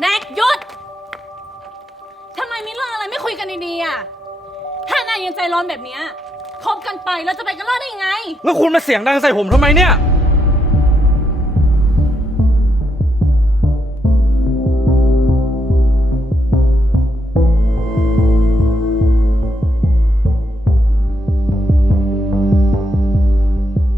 แน็กหยุดทำไมมีเรื่องอะไรไม่คุยกันดีๆอะ ถ้านายยังใจร้อนแบบเนี้ยคบกันไปแล้วจะไปกันรอดได้ยังไง แล้วคุณมาเสียงดังใส่ผมทำไมเนี่ย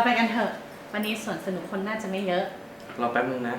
เราไปกันเถอะ วันนี้สวนสนุกคนน่าจะไม่เยอะ รอแป๊บนึงนะ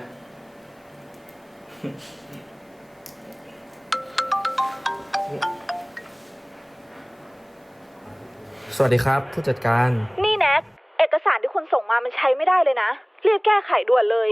สวัสดีครับ ผู้จัดการ นี่แน็กเอกสารที่คุณส่งมามันใช้ไม่ได้เลยนะรีบแก้ไขด่วนเลย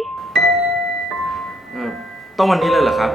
เออต้องวันนี้เลยเหรอครับ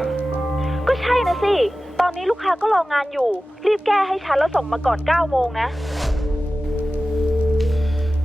ก็ใช่นะสิ ตอนนี้ลูกค้าก็รองานอยู่ รีบแก้ให้ฉันแล้วส่งมาก่อน9โมงนะ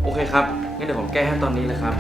โอเคครับ งั้นเดี๋ยวผมแก้ให้ตอนนี้เลยครับ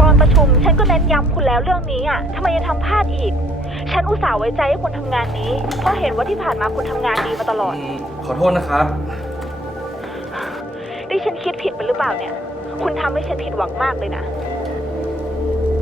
ตอนประชุมฉันก็เน้นย้ำคุณแล้วเรื่องนี้อะทำไมยังทำพลาดอีก ฉันอุตส่าห์ไว้ใจให้คุณทำงานนี้ เพราะเห็นว่าที่ผ่านมาคุณทำงานดีมาตลอด อืม ขอโทษนะครับ ดิฉันคิดผิดไปหรือเปล่าเนี่ย คุณทำให้ฉันผิดหวังมากเลยนะ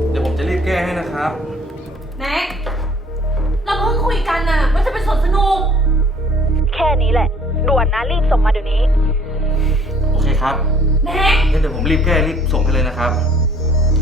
เดี๋ยวผมจะรีบแก้ให้นะครับ แน็กเราเพิ่งคุยกันน่ะว่าจะเป็นสวนสนุก แค่นี้แหละ ด่วนนะรีบส่งมาเดี๋ยวนี้ โอเคครับ แน็กงั้นเดี๋ยวผมรีบแก้รีบส่งให้เลยนะครับ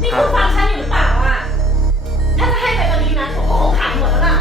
นี่คุณฟังฉันอยู่หรือเปล่าอะ ถ้าจะให้ไปวันนี้นะผมก็คงขายหมดแล้วล่ะ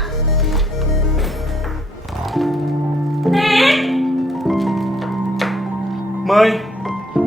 แน็กเมย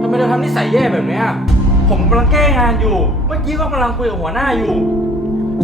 ทำไมเราทำนิสัยแย่แบบเนี้ยผมกำลังแก้งานอยู่ เมื่อกี้ก็กำลังคุยกับหัวหน้าอยู่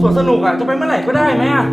ส่วนสนุกอะจะไปเมื่อไหร่ก็ได้ไหมอะ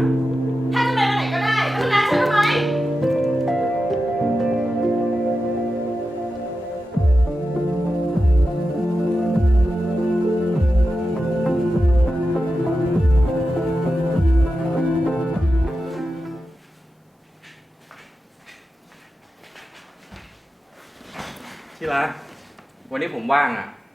วันนี้ผมว่างอะ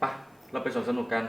ไปะเราไปสวนสนุกกัน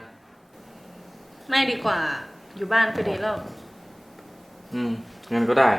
ไม่ดีกว่า อยู่บ้านก็ดีแล้ว อืมงั้นก็ได้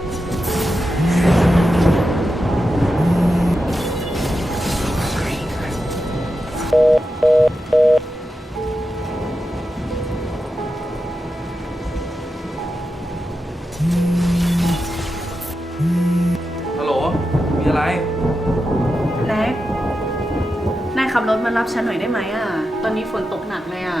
ขับรถมารับฉันหน่อยได้ไหมอะ ตอนนี้ฝนตกหนักเลยอะ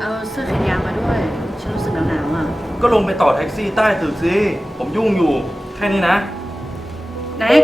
เอาเสื้อแขนยาวมาด้วย ฉันรู้สึกหนาวๆอะ ก็ลงไปต่อแท็กซี่ใต้ตึกสิ ผมยุ่งอยู่ แค่นี้นะแน็ก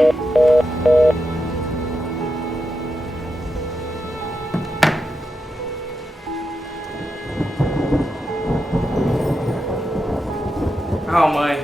อ้าวเมย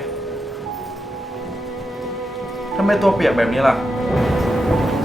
ทำไมตัวเปียกแบบนี้ล่ะ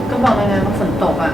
ก็บอกเลยไงว่าฝนตกอะ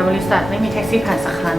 ทางบริษัทไม่มีแท็กซี่ผ่านสักคัน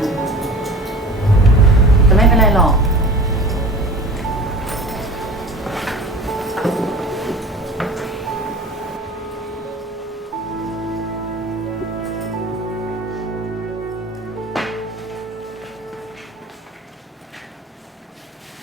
แต่ไม่เป็นไรหรอก จ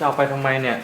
ะเอาไปทำไมเนี่ย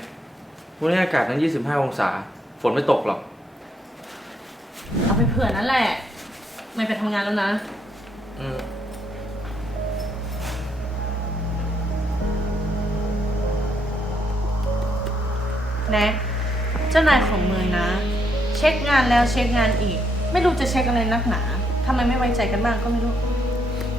วันนี้อากาศนั้น 25 องศา ฝนไม่ตกหรอก เอาไปเผื่อนั่นแหละ ไม่ไปทำงานแล้วนะ อืม แน็กเจ้านายของเมยนะ เช็คงานแล้วเช็คงานอีก ไม่รู้จะเช็คอะไรนักหนาทำไมไม่ไว้ใจกันบ้างก็ไม่รู้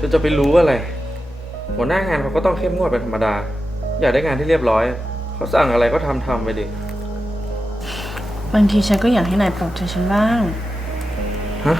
จะจะไปรู้อะไร หัวหน้างานเขาก็ต้องเข้มงวดเป็นธรรมดา อยากได้งานที่เรียบร้อย เขาสั่งอะไรก็ทำทำไปดิ บางทีฉันก็อยากให้นายปลอบใจฉันบ้าง ฮะ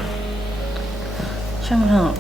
ช่างมันเถอะ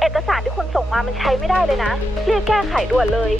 เอกสารที่คุณส่งมามันใช้ไม่ได้เลยนะ เรียกแก้ไขด่วนเลย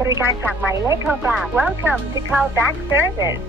บริการจากหมายเลขโทรกลับ Welcome to call back service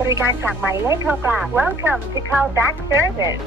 บริการจากหมายเลขโทรกลับ Welcome to call back service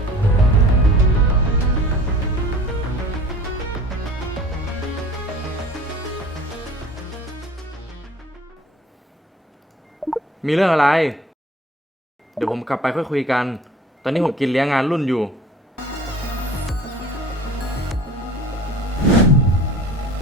มีเรื่องอะไร เดี๋ยวผมกลับไปค่อยคุยกัน ตอนนี้ผมกินเลี้ยงงานรุ่นอยู่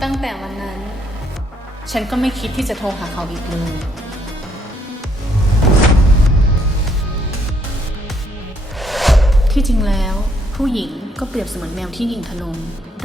ตั้งแต่วันนั้น ฉันก็ไม่คิดที่จะโทรหาเขาอีกเลย จริงแล้ว ผู้หญิงก็เปรียบเสมือนแมวที่หยิ่งทะนง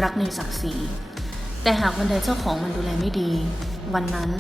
รักในศักดิ์ศรีแต่หากวันใดเจ้าของมันดูแลไม่ดี วันนั้น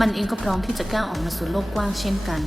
มันเองก็พร้อมที่จะก้าวออกมาสู่โลกกว้างเช่นกัน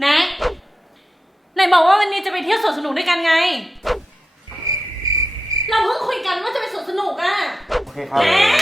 แน็กไหนบอกว่าวันนี้จะไปเที่ยวสวนสนุกด้วยกันไง เราเพิ่งคุยกันว่าจะไปสวนสนุกอะโอเคครับ แน็ก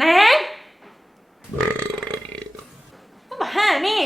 แน็กก็บอกห้า นี่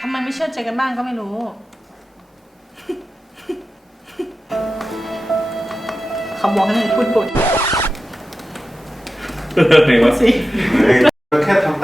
ทำไมไม่เชื่อใจกันบ้างก็ไม่รู้ เขาบอกให้มึงพูดบทไหนวะสิเฮ้ยก็แค่ทำต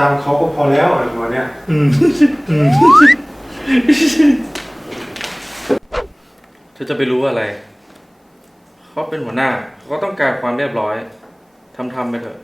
ามเขาก็พอแล้วอะไรประมาณเนี้ยเธอจะไปรู้อะไร เขาเป็นหัวหน้า เขาต้องการความเรียบร้อยทำๆไปเถอะ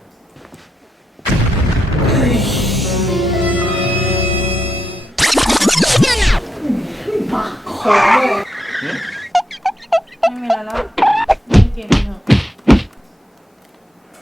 ไม่มีอะไรแล้วเล่เกมเถอ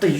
ตี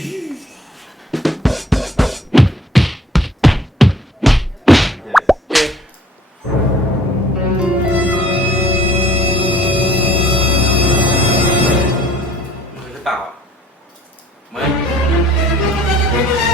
喂